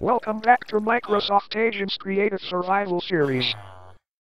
Welcome back to Microsoft Agents Creative Survival Series.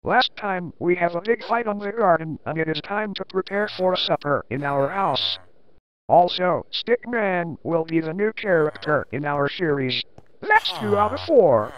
Last time, we have a big fight on the garden, and it is time to prepare for a supper in our house. Also, Stickman will be the new character in our series. That's two out of four.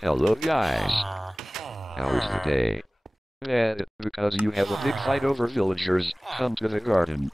Hello guys. How is the day? And because you have a big fight over villagers, come to the garden.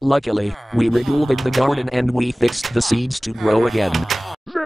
Luckily, we rebuilded the garden and we fixed the seeds to grow again.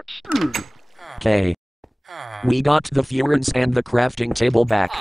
That's good. K. We got the furnace and the crafting table back.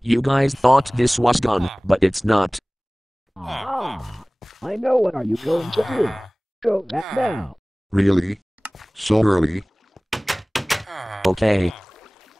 You guys thought this was done, but it's not. Ah, I know what are you going to do. Go that now. Really? So early? Okay.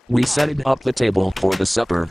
We set up the table for the supper.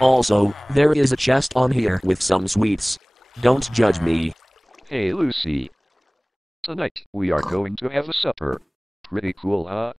Also, there is a chest on here with some sweets. Don't judge me. Hey Lucy. Tonight, we are going to have a supper. Pretty cool, huh?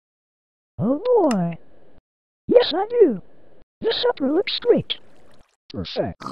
Oh boy. Yes, I do. The supper looks great. Perfect.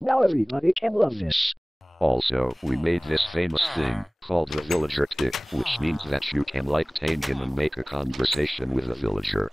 Now everybody can love this. Also, we made this famous thing, called the villager tick, which means that you can like tame him and make a conversation with the villager.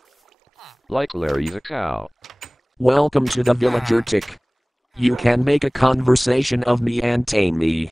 Like Larry the cow. Welcome to the villager tick. You can make a conversation of me and tame me.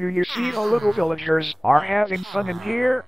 Do you see the little villagers are having fun in here?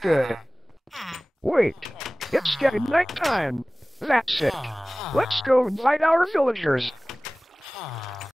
Good. Wait, it's getting nighttime. That's it. Let's go invite our villagers.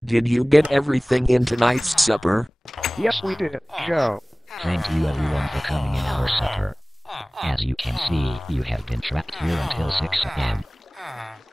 Did you get everything in tonight's supper? Yes, we did, Joe. Thank you everyone for coming in our supper. As you can see, you have been trapped here until 6 a.m.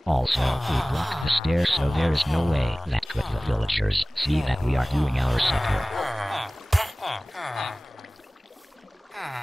Also, we blocked the stairs so there is no way that could the villagers see that we are doing our supper.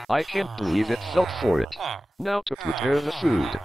I can't believe it fell for it. Now to prepare the food.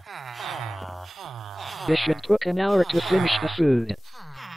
This should took an hour to finish the food.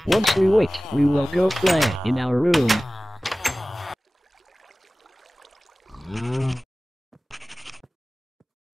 Once we wait, we will go play in our room.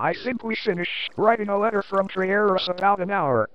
I think we finished writing a letter from Trieros about an hour.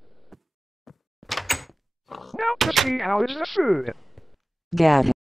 Now to see how is the food. Dad.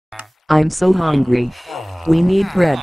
I'm so hungry. We need bread.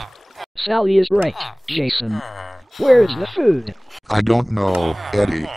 Sally is right, Jason. Where is the food? I don't know, Eddie.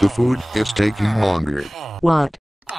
The food is taking longer. What?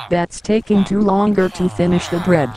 That's taking too longer to finish the bread.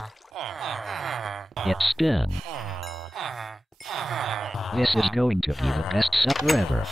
It's done. This is going to be the best supper ever.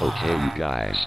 Okay, you guys.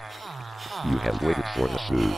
You have waited for the food.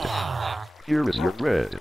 Here is your bread.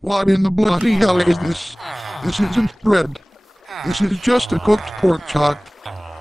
What in the bloody hell is this? This isn't bread. This is just a cooked pork chop.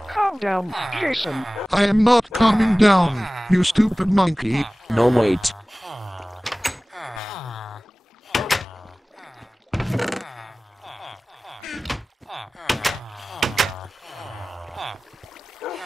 Calm down, Jason. I am not calming down, you stupid monkey. No wait.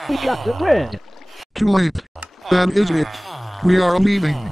We got the bread. Too late. That is it. We are leaving.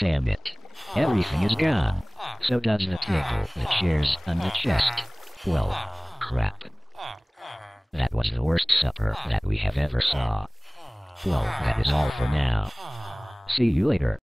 Damn it. Everything is gone. So does the table, the chairs, and the chest. Well, crap. That was the worst supper that we have ever saw. Well, that is all for now. See you later.